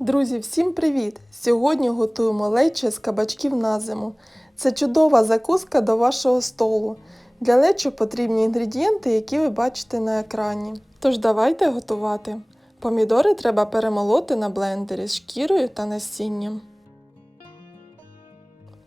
Друзі, всім привіт! Сьогодні готуємо лечо з кабачків на зиму. Це чудова закуска до вашого столу. Для лечо потрібні інгредієнти, які ви бачите на екрані. Тож давайте готувати. Помідори треба перемолоти на блендері з шкірою та насінням.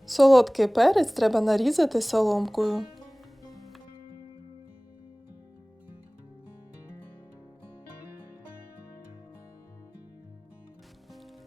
Солодкий перець треба нарізати соломкою.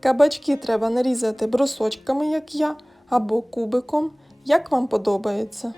Кабачки треба нарізати брусочками, як я, або кубиком, як вам подобається.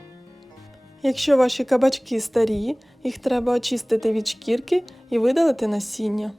Якщо ваші кабачки старі, їх треба очистити від шкірки і видалити насіння.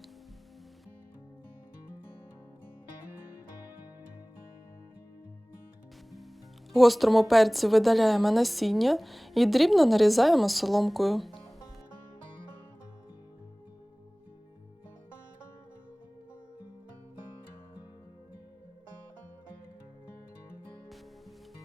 Гострому перцю видаляємо насіння і дрібно нарізаємо соломкою.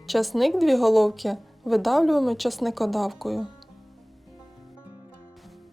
Часник дві головки видавлюємо часникодавкою.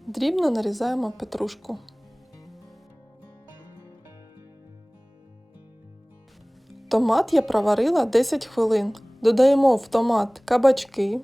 Дрібно нарізаємо петрушку. Томат я проварила 10 хвилин. Додаємо в томат кабачки,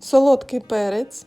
солодкий перець,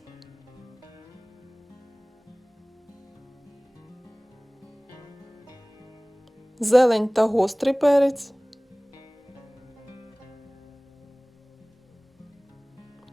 зелень та гострий перець,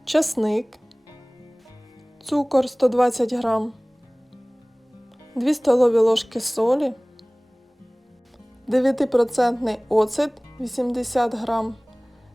часник, цукор 120 грам, 2 столові ложки солі, 9% оцет 80 грам.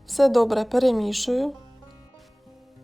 Все добре перемішую.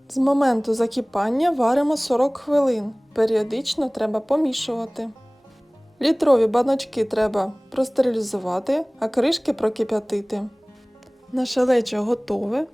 З моменту закипання варимо 40 хвилин. Періодично треба помішувати. Літрові баночки треба простерилізувати, а кришки прокип'ятити. Наше лечо готове.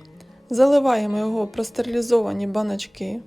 Заливаємо його в простерилізовані баночки.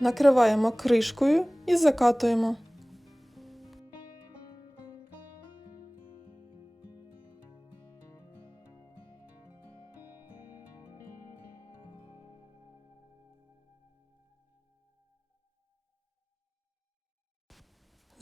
Накриваємо кришкою і закатуємо.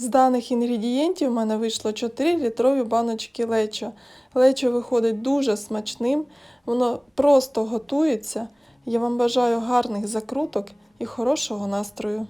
З даних інгредієнтів в мене вийшло 4 літрові баночки лечо. Лечо виходить дуже смачним, воно просто готується. Я вам бажаю гарних закруток і хорошого настрою.